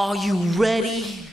Are you ready?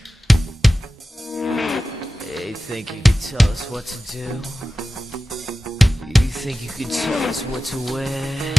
Hey, think you can tell us what to do? You think you can tell us what to wear?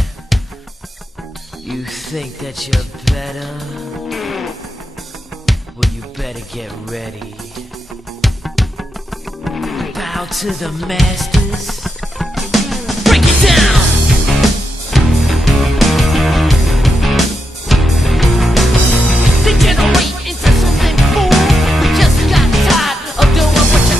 You think that you're better? Well, you better get ready. Bow to the masters.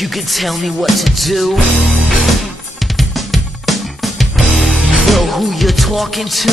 You can tell me what to do? You know who you're talking to?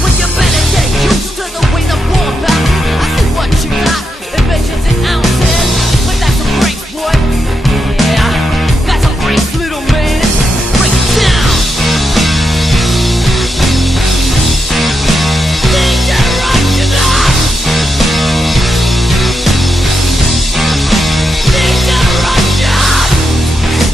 Well, you better get used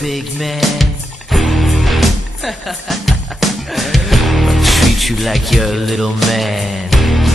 big man? I Treat you like you're a little man.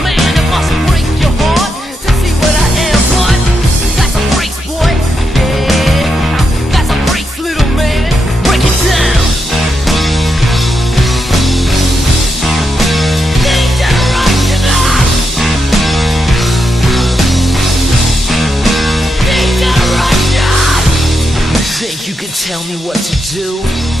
Tell me what to do?